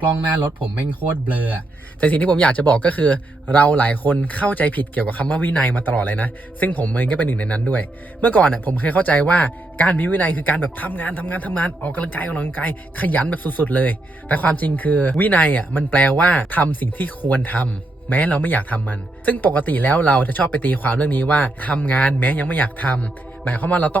กล้องหน้ารถผมแม่งโคตรเบลออแต่สิ่งที่ผมอยากจะบอกก็คือ เราหลายคนเข้าใจผิดเกี่ยวกับคำว่าวินัยมาตลอดเลยนะ ซึ่งผมเองก็เป็นหนึ่งในนั้นด้วย เมื่อก่อนอะผมเคยเข้าใจว่าการมีวินัยคือการแบบทำงานทำงานทำงานออกกำลังกายออกกำลังกายขยันแบบสุดๆเลย แต่ความจริงคือวินัยอะมันแปลว่าทำสิ่งที่ควรทำแม้เราไม่อยากทำมัน ซึ่งปกติแล้วเราจะชอบไปตีความเรื่องนี้ว่าทำงานแม้ยังไม่อยากทำ หมายความว่าเราต้อ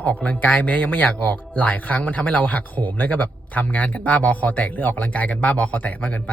งออกกำลังกายแม้ยังไม่อยากออกหลายครั้งมันทำให้เราหักโหมแล้วก็แบบทำงานกันบ้าบอคอแตกหรือออกกำลังกายกันบ้าบอคอแตกมากเกินไป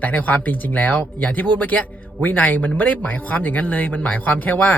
แต่ในความเป็นจริงแล้ว อย่างที่พูดเมื่อกี้วินัยมันไม่ได้หมายความอย่างนั้นเลย มันหมายความแค่ว่า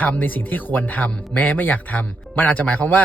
ทำในสิ่งที่ควรทำแม้ไม่อยากทำมันอาจจะหมายความว่า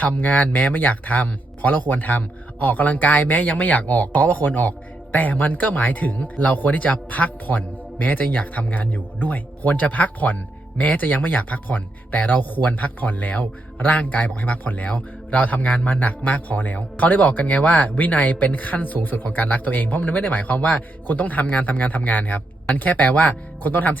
ทำงานแม้ไม่อยากทำเพราะเราควรทำออกกำลังกายแม้ยังไม่อยากออกเพราะว่าควรออก แต่มันก็หมายถึงเราควรที่จะพักผ่อน แม้จะอยากทำงานอยู่ด้วย ควรจะพักผ่อน แม้จะยังไม่อยากพักผ่อน แต่เราควรพักผ่อนแล้ว ร่างกายบอกให้พักผ่อนแล้ว เราทำงานมาหนักมากพอแล้ว เขาได้บอกกันไงว่า วินัยเป็นขั้นสูงสุดของการรักตัวเอง เพราะมันไม่ได้หมายความว่าคุณต้องทำงานทำงานทำงานครับ มันแค่แปลว่าคุณต้องทำ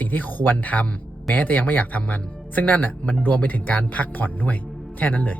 สิ่งที่ควรทำแม้จะยังไม่อยากทำมัน ซึ่งนั่นอะมันรวมไปถึงการพักผ่อนด้วย แค่นั้นเลย